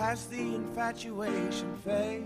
past the infatuation phase.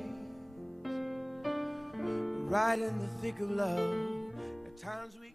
Right in the thick of love. At times we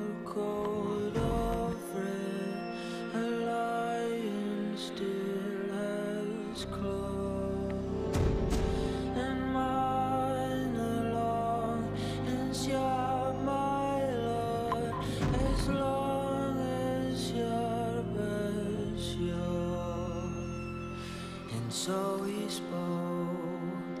so he spoke,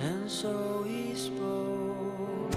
and so he spoke,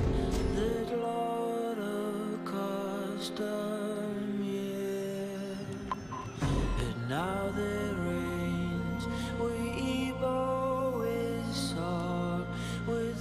that Lord of Castamere. And now there